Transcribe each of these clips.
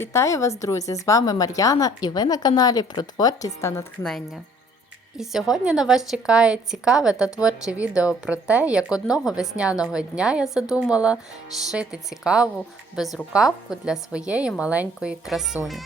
Вітаю вас, друзі! З вами Мар'яна і ви на каналі про творчість та натхнення. І сьогодні на вас чекає цікаве та творче відео про те, як одного весняного дня я задумала зшити цікаву безрукавку для своєї маленької красуні.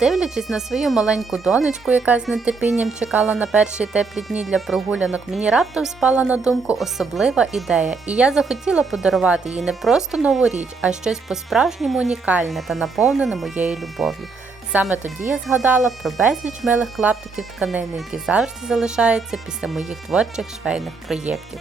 Дивлячись на свою маленьку донечку, яка з нетерпінням чекала на перші теплі дні для прогулянок, мені раптом спала на думку особлива ідея, і я захотіла подарувати їй не просто нову річ, а щось по-справжньому унікальне та наповнене моєю любов'ю. Саме тоді я згадала про безліч милих клаптиків тканини, які завжди залишаються після моїх творчих швейних проєктів.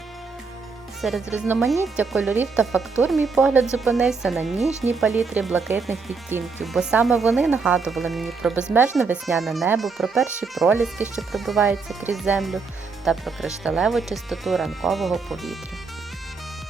Серед різноманіття кольорів та фактур мій погляд зупинився на ніжній палітрі блакитних відтінків, бо саме вони нагадували мені про безмежне весняне небо, про перші проліски, що пробиваються крізь землю, та про кришталеву чистоту ранкового повітря.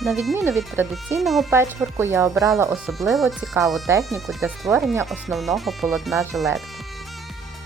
На відміну від традиційного печворку, я обрала особливо цікаву техніку для створення основного полотна жилетки.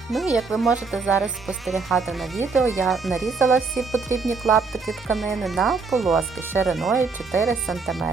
Ну і як ви можете зараз спостерігати на відео, я нарізала всі потрібні клаптики тканини на полоски шириною 4 см.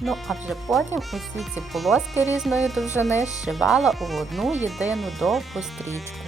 Ну а вже потім усі ці полоски різної довжини зшивала у одну єдину довгу стрічку.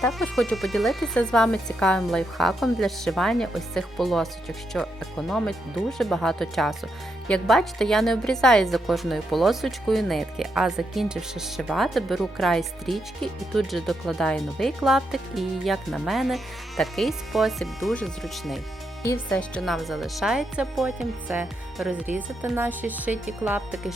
Також хочу поділитися з вами цікавим лайфхаком для зшивання ось цих полосочок, що економить дуже багато часу. Як бачите, я не обрізаю за кожною полосочкою нитки, а закінчивши зшивати, беру край стрічки і тут же докладаю новий клаптик, і, як на мене, такий спосіб дуже зручний. І все, що нам залишається потім, це розрізати наші зшиті клаптики,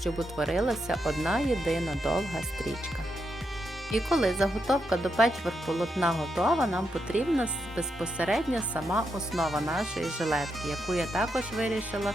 щоб утворилася одна єдина довга стрічка. І коли заготовка до печвер полотна готова, нам потрібна безпосередньо сама основа нашої жилетки, яку я також вирішила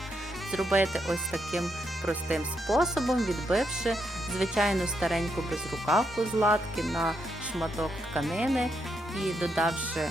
зробити ось таким простим способом, відбивши звичайну стареньку безрукавку з латки на шматок тканини і додавши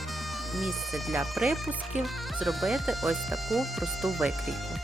місце для припусків, зробити ось таку просту викрійку.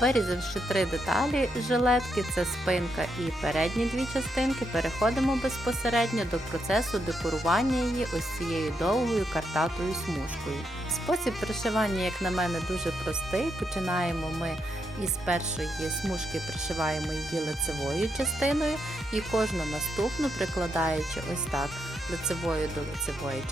Вирізавши три деталі жилетки, це спинка і передні дві частинки, переходимо безпосередньо до процесу декорування її ось цією довгою картатою смужкою. Спосіб пришивання, як на мене, дуже простий. Починаємо ми із першої смужки пришиваємо її лицевою частиною і кожну наступну, прикладаючи ось так лицевою до лицевої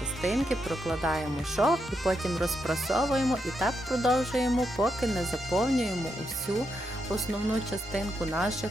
частинки, прокладаємо шов і потім розпрасовуємо і так продовжуємо, поки не заповнюємо усю основну частинку наших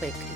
викрійок.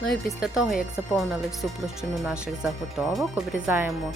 Ну і після того, як заповнили всю площину наших заготовок, обрізаємо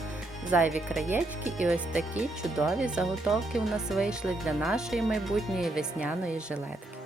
зайві краєчки і ось такі чудові заготовки у нас вийшли для нашої майбутньої весняної жилетки.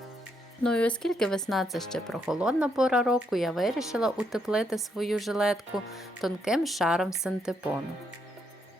Ну і оскільки весна це ще прохолодна пора року, я вирішила утеплити свою жилетку тонким шаром синтепону.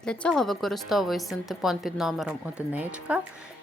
Для цього використовую синтепон під номером 1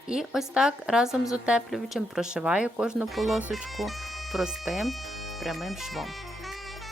і ось так разом з утеплювачем прошиваю кожну полосочку простим прямим швом.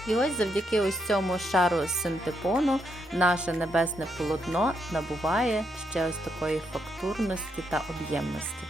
І ось завдяки ось цьому шару синтепону наше небесне полотно набуває ще ось такої фактурності та об'ємності.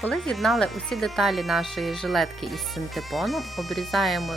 Коли з'єднали усі деталі нашої жилетки із синтепоном, обрізаємо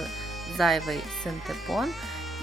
зайвий синтепон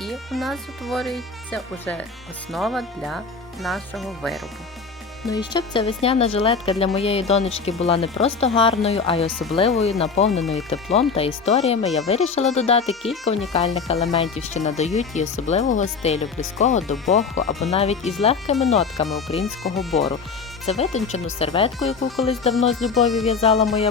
і у нас утворюється уже основа для нашого виробу. Ну і щоб ця весняна жилетка для моєї донечки була не просто гарною, а й особливою, наповненою теплом та історіями, я вирішила додати кілька унікальних елементів, що надають їй особливого стилю, близького до боху або навіть із легкими нотками українського бору. Це витончену серветку, яку колись давно з любов'ю в'язала моя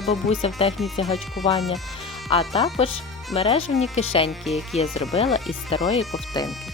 бабуся в техніці гачкування, а також мережевні кишеньки, які я зробила із старої ковтинки.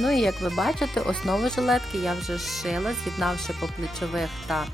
Ну і як ви бачите, основу жилетки я вже зшила, з'єднавши по плечових та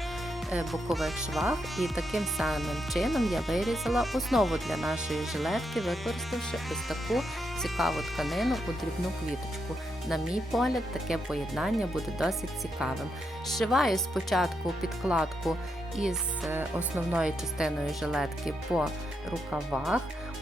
е, бокових швах, і таким самим чином я вирізала основу для нашої жилетки, використавши ось таку цікаву тканину у дрібну квіточку. На мій погляд, таке поєднання буде досить цікавим. Зшиваю спочатку підкладку із е, основною частиною жилетки по рукавах.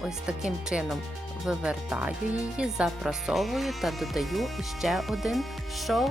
Ось таким чином вивертаю її, запрасовую та додаю ще один шов.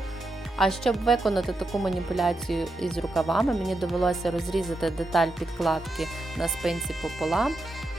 А щоб виконати таку маніпуляцію із рукавами, мені довелося розрізати деталь підкладки на спинці пополам,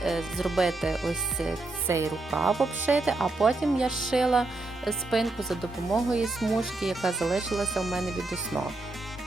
е, зробити ось цей рукав обшити, а потім я шила спинку за допомогою смужки, яка залишилася у мене від основи.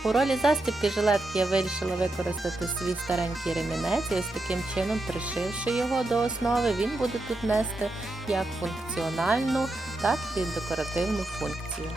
У ролі застібки жилетки я вирішила використати свій старенький ремінець і ось таким чином, пришивши його до основи, він буде тут нести як функціональну, так і декоративну функцію.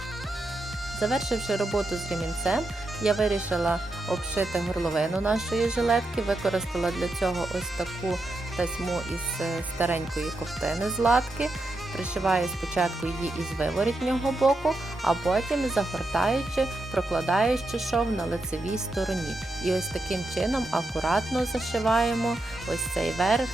Завершивши роботу з ремінцем, я вирішила обшити горловину нашої жилетки, використала для цього ось таку тасьму із е, старенької ковтини з латки. Пришиваю спочатку її із виворітнього боку, а потім загортаючи, прокладаючи шов на лицевій стороні. І ось таким чином акуратно зашиваємо ось цей верх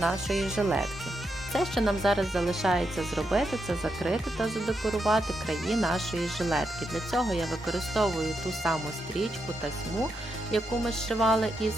нашої жилетки. Все, що нам зараз залишається зробити, це закрити та задекорувати краї нашої жилетки. Для цього я використовую ту саму стрічку та сму, яку ми зшивали із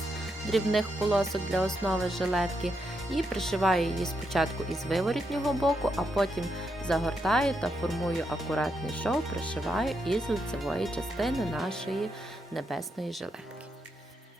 дрібних полосок для основи жилетки, і пришиваю її спочатку із виворітнього боку, а потім загортаю та формую акуратний шов, пришиваю із лицевої частини нашої небесної жилетки.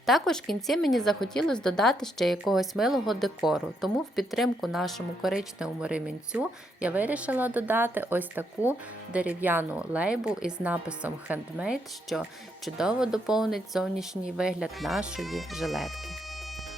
Також в кінці мені захотілося додати ще якогось милого декору, тому в підтримку нашому коричневому ремінцю я вирішила додати ось таку дерев'яну лейбу із написом Handmade, що чудово доповнить зовнішній вигляд нашої жилетки.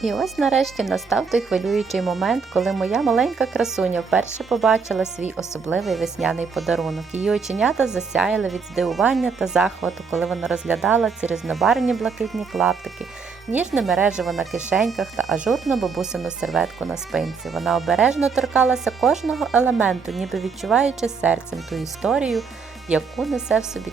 І ось нарешті настав той хвилюючий момент, коли моя маленька красуня вперше побачила свій особливий весняний подарунок. Її оченята засяяли від здивування та захвату, коли вона розглядала ці різнобарвні блакитні клаптики, ніжне мережево на кишеньках та ажурну бабусину серветку на спинці. Вона обережно торкалася кожного елементу, ніби відчуваючи серцем ту історію, яку несе в собі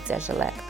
ця жилетка.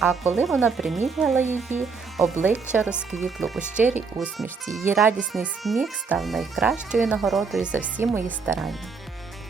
А коли вона приміряла її, обличчя розквітло у щирій усмішці. Її радісний сміх став найкращою нагородою за всі мої старання.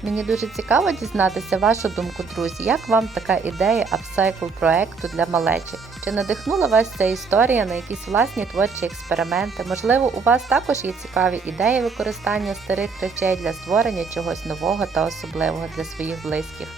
Мені дуже цікаво дізнатися вашу думку, друзі, як вам така ідея апсайкл проекту для малечі? Чи надихнула вас ця історія на якісь власні творчі експерименти? Можливо, у вас також є цікаві ідеї використання старих речей для створення чогось нового та особливого для своїх близьких?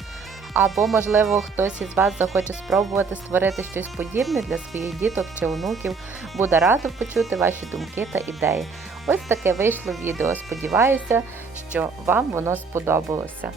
Або, можливо, хтось із вас захоче спробувати створити щось подібне для своїх діток чи онуків. Буде радо почути ваші думки та ідеї. Ось таке вийшло відео. Сподіваюся, що вам воно сподобалося.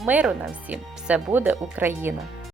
Миру нам всім! Все буде Україна!